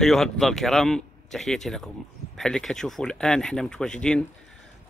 أيها الضال الكرام تحياتي لكم. بحال اللي كتشوفوا الآن حنا متواجدين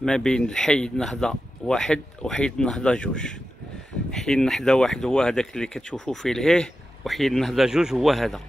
ما بين الحي النهضة واحد وحي النهضة جوج. حي النهضة واحد هو هذاك اللي كتشوفوا فيه الهيه وحي النهضة جوج هو هذا.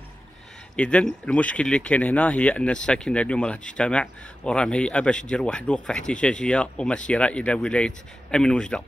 اذا المشكل اللي كاين هنا هي أن الساكنه اليوم راه تجتمع وراه مهيئه باش دير واحد الوقفه احتجاجية ومسيرة إلى ولاية أمين وجدة.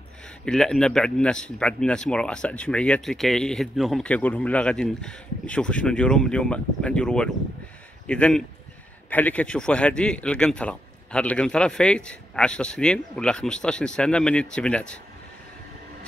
إلا أن بعض الناس بعض الناس رؤساء الجمعيات اللي كيهدنوهم كيقول لهم لا غادي نشوفوا شنو نديروا اليوم ما نديروا والو. اذا بحال اللي كتشوفوا هذه القنطرة. هاد القنطرة فايت 10 سنين ولا 15 سنة من تبنات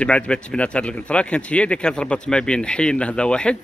بعد ما تبنات هاد القنطرة كانت هي اللي كتربط ما بين حي النهضه واحد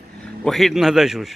وحي النهضه جوج.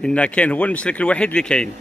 لأن كان هو المسلك الوحيد اللي كاين.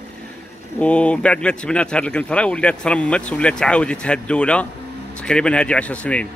وبعد ما تبنات هذه القنطرة ولات ترمت ولا تعاودت هذه الدولة تقريبا هذه 10 سنين.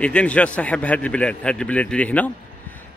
اذا جا صاحب هذه البلاد هذه البلاد اللي هنا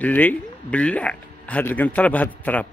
اللي بلع هذه القنطرة بهذا التراب.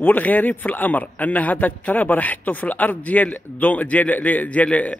والغريب في الأمر أن هذا التراب راه حطوه في الأرض ديال ديال ديال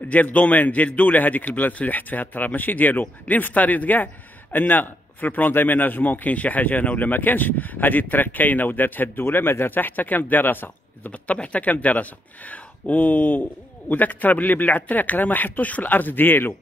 ديال ال domaine ديال الدولة هذيك البلاد اللي حط فيها التراب ماشي ديالو. اللي نفترض كاع أن في ال plan d'aménagement كاين شي حاجة هنا ولا ما كانش هذه الطريق كاينة ودارتها الدولة ما دارتها حتى كانت دراسه بالطبع حتى كانت دراسه و... وذاك التراب اللي بلع الطريق راه ما حطوش في الأرض ديالو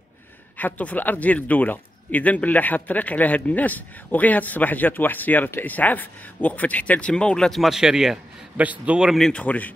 حطوا في الأرض ديال الدولة. اذا بلع الطريق على هاد الناس وغير هاد الصباح جات واحد سيارة الإسعاف وقفت حتى لتما ولات مارشاريير باش تدور منين تخرج.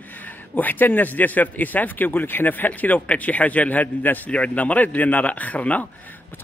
وحتى الناس ديال سياره الاسعاف كيقول لك حنا في حالتي لو وقعت شي حاجة لهاد الناس اللي عندنا مريض لأن راه أخرنا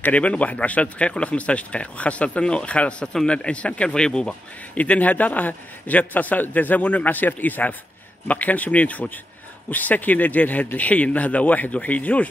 تقريبا بواحد 10 دقائق ولا 15 دقائق وخاصة خاصة أن الإنسان كان في غيبوبه اذا هذا راه جات تزامن مع سياره الاسعاف ما كانش منين تفوت. والساكنه ديال هذا الحي النهضه واحد وحي جوج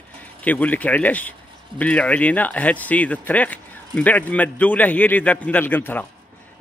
كيقول لك علاش بلع علينا هذا السيد الطريق من بعد ما الدولة هي اللي دارت لنا القنطرة.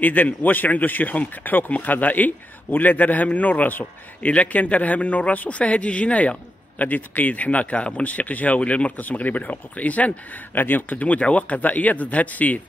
اذا واش عنده شي حكم قضائي؟ ولا دارها منه راسو. إلا كان دارها منه راسو فهذه جناية. غادي تقيد حنا كمنسق جهوي للمركز المغربي لحقوق الإنسان غادي نقدموا دعوة قضائية ضد هذا السيد.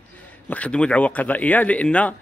نقدموا دعوة قضائية لأن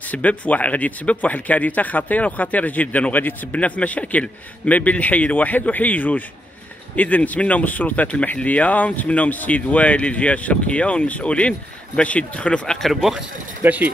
تسبب في واحد غادي تسبب في واحد الكارثة خطيرة وخطيرة جدا وغادي تسببنا في مشاكل ما بين الحي الواحد وحي جوج. إذا نتمنوا من السلطات المحلية ونتمنوا من السيد والي الجهه الشرقية والمسؤولين باش يدخلوا في أقرب وقت باش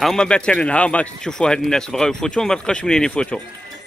هما مثلا ها ما تشوفوا هاد الناس بغاو يفوتوا ما لقاوش منين يفوتوا.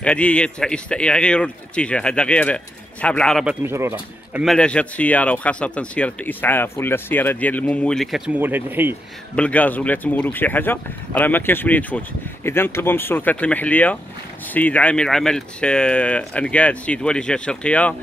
غادي يغيروا الاتجاه هذا غير أصحاب العربات المجروره أما لا جات سيارة وخاصة سيارة الإسعاف ولا السيارة ديال الممول اللي كتمول هذا الحي بالغاز ولا تمولوا بشي حاجة راه ما كانش منين تفوت. إذا نطلبوا من السلطات المحلية السيد عامل عمل آه، انقاد السيد والي الجهه الشرقيه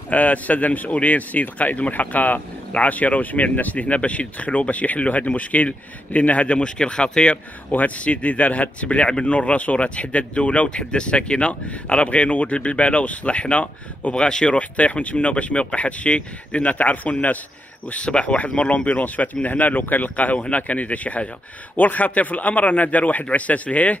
آه، السادة المسؤولين السيد قائد الملحقة العاشرة وجميع الناس اللي هنا باش يدخلوا باش يحلوا هذا المشكل لأن هذا مشكل خطير. وهذا السيد اللي دار هذا التبليع من نور راسو راه تحدى الدولة وتحدى الساكنة. راه بغى ينوض البلبلة وصلحنا وبغى شي يروح طيح ونتمنوا باش ما يوقع هذا الشيء. لأن تعرفوا الناس والصباح واحد من لومبيلونس فات من هنا لو كان لقاه هنا كان يدير شي حاجة. والخطير في الأمر أنا دار واحد العساس لهيه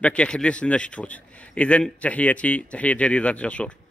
ما كيخليش الناس تفوت. اذا تحياتي تحية جريده الجسور